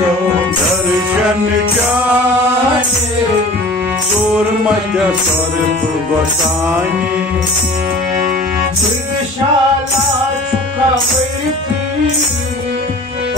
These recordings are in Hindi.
दर्शन जाने सूरमय सर्प गोसाई। मृगशाला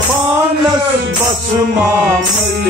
मानस बस मामल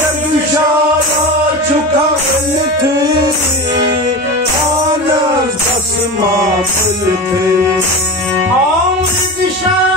यदुशाला चुकावल थे मानस बस मामल थे मृगशाला चुका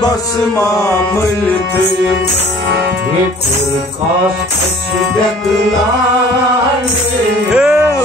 पानस बस मामल थे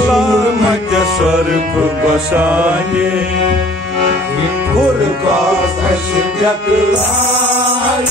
सूरमय सर्प गोसाई पुरकाश जगलाए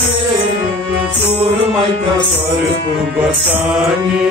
सूरमय सर्प गोसाई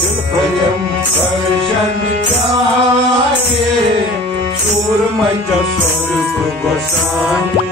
दिलभयम दर्शन जाए सूरमय सर्प गोसाई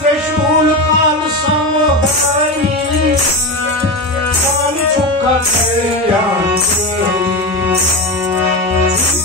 त्रिशूल काल चुका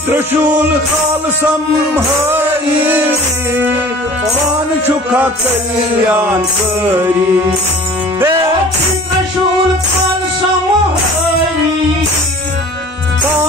त्रिशूल काल संहारी पान चुका कल्याण करी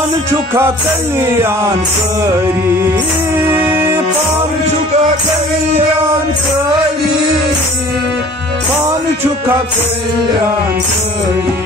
पान चुका कल्याण करी, पान चुका कल्याण करी, पान चुका कल्याण करी।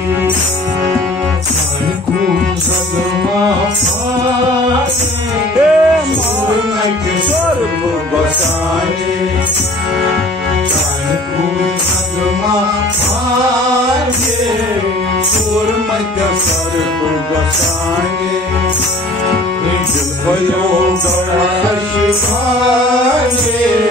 सर्व सूरमय सर्व बसाए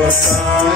बसाए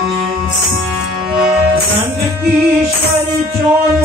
नंद किशोर चोन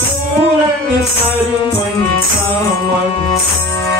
पूरन कर मन कामन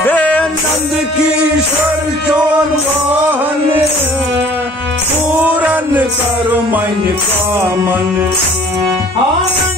हे नंद किशोर चोर वाहन पूरन कर मन कामन आनंद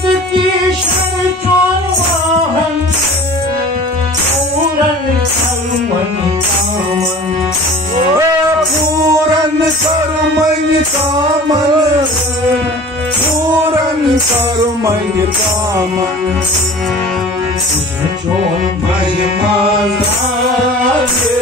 कामन पूरन कर मन कामन चोन महिमा लागे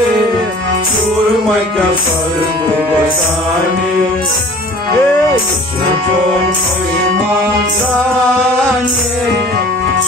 सूरमय का सर्व बसाने हे कृष्ण जो महिमा लागे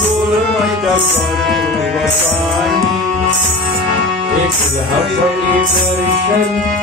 सूरमय का सर्व बसाने Exhale,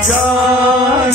Jane,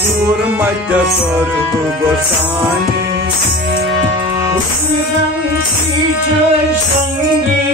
Surmaya Sarva Vasani. Udansi Jai Sangi,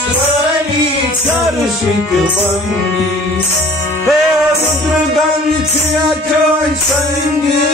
Swari Charshik Vangi. Udansi Jai Sangi,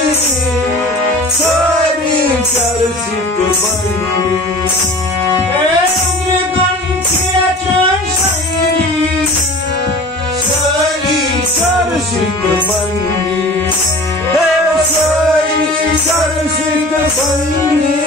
Swari Charshik Vangi. स्वरी चर सिंह बंगी हे स्वरी चर सिंह बंगी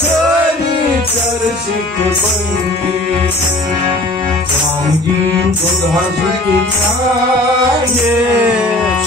स्वरी चर सिंह बंगी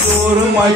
सूरमय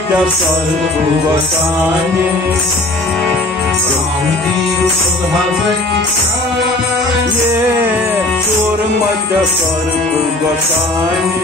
ये सूरमय सर्व बसाने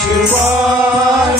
शिवाने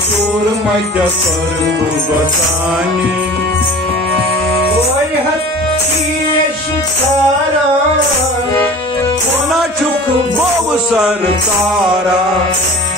सूरमय सर्व बसाने कोना चुक बहु सरकारा हे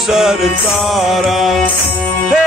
बहु सरकारा हे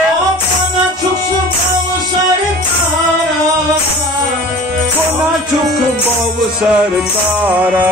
कोना चुक बहु सरकारा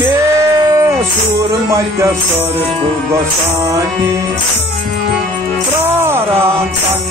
ने सूरमय सर्व बसाने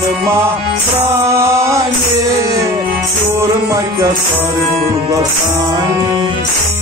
मनमा प्राणे सुरमय सर्व गोसानी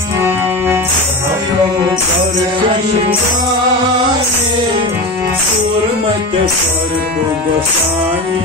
सुरमय सर्व गोसानी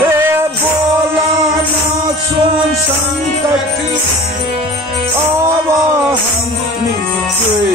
हे भोलानाथ स्वयं संकट आवाहन निश्चय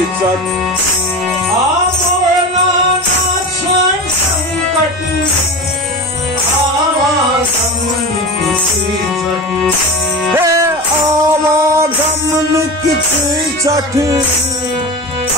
हे आवागमन किथे चख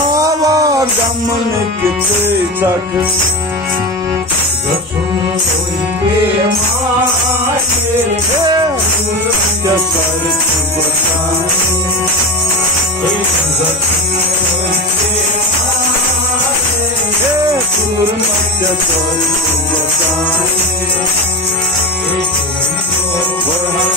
आवागमन किथे चख के मारे हे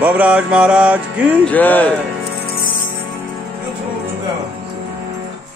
बबराज महाराज की जय।